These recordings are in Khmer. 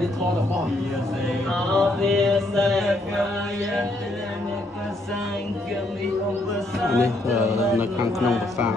នេះធររបស់អវិសេកាយតនិកសង្ឃមិឧបសនេះគឺនៅខាងក្នុងប្រាសាទ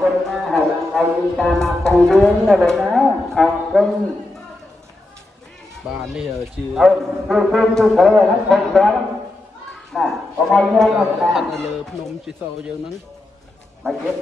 គុណណាហើយហើយតាមមកពងយើងនៅ đây ណាអរគុណបាទនេះជាហើយគឺគឺគឺធ្វើហ្នឹងខុសច្រើនណាកុំឲ្យយើងអត់ស្ថិតនៅលើភ្នំជីសូរយើងហ្នឹងមកទៀត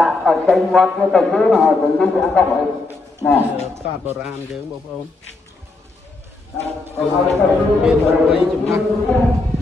ដាក់ឲ្យចេញវត្តទៅទៅយើងហើយទៅយើងវាអត់ដល់ហើយណា ប្រាសាទបុរាណយើងបងប្អូនកុំឲ្យទៅយើងមានរបីចំណាស់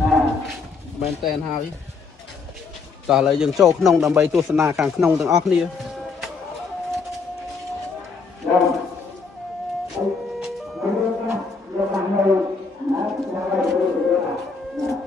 ណាមែនតែនហើយតោះឥឡូវយើងចូលក្នុងដើម្បីទស្សនាខាងក្នុងទាំងអស់គ្នាយើង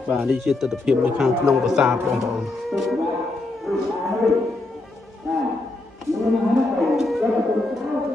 បាទនេះជាទស្សនវិជ្ជានៅខាងក្នុងប្រាសាទបងប្អូនបា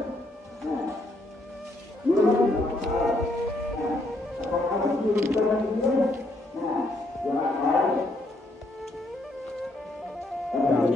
ទ នេះ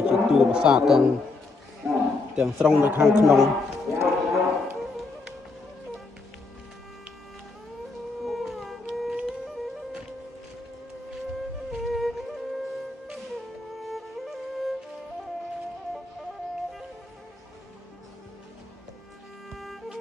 ជាតួប្រាសាទទាំងទាំងស្រុងនៅខាងក្នុង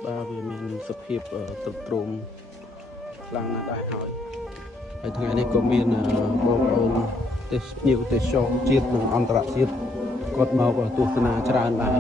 បាទវាមានសភាពអឺទ្រុឌទ្រោមខ្លាំងណាស់ដែរហើយហើយថ្ងៃនេះក៏មានអឺបងប្អូនទេសភ្ញៀវទេសចរជាតិនិងអន្តរជាតិគាត់មកទស្សនាច្រើនដែរ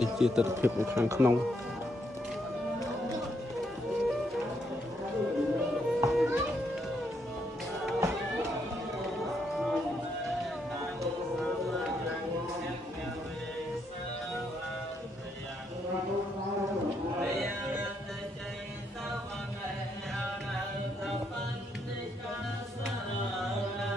នេះជាទស្សនវិជ្ជានៅខាងក្នុង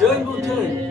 ជើញបងជើញ